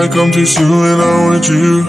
might come too soon and I want you.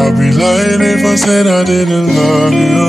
I'd be lying if I said I didn't love you.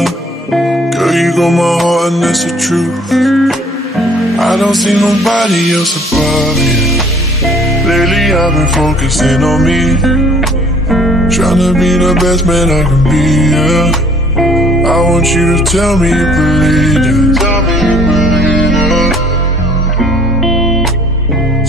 Girl, you got my heart and that's the truth. I don't see nobody else above you. Lately I've been focusing on me. Trying to be the best man I can be, yeah. I want you to tell me you believe. Tell me you believe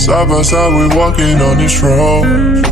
Side by side, we're walking on this road.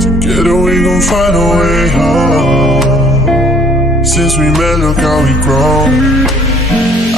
Together, we gon' find a way home. Since we met, look how we grown.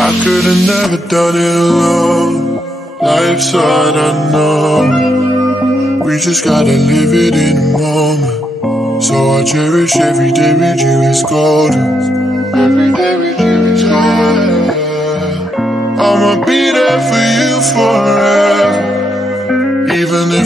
I could've never done it alone. Life's hard, I know. We just gotta live it in the moment. So I cherish every day with you, it's golden. Every day with you is golden. I'ma be there for you forever.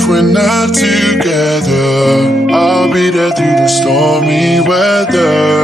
We're not together, I'll be there through the stormy weather.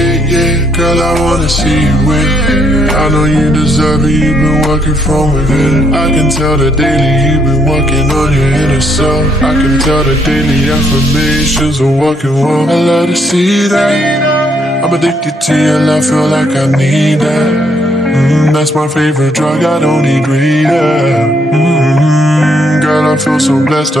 Yeah, girl, I wanna see you win. I know you deserve it, you've been working from within. I can tell the daily you've been working on your inner self. I can tell the daily affirmations are working well. I love to see that. I'm addicted to your love, feel like I need that. Mm, that's my favorite drug, I don't need rehab. Mm, girl, I feel so blessed to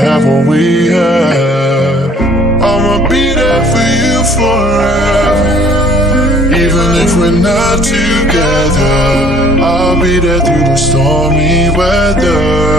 have what we have. I'ma be there for you forever. Be there through the stormy weather.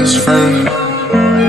best friend.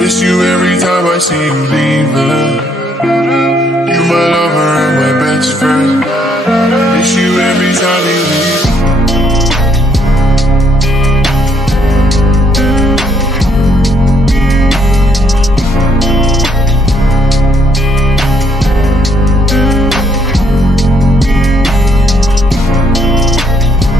Miss you every time I see you leaving. You my lover and my best friend.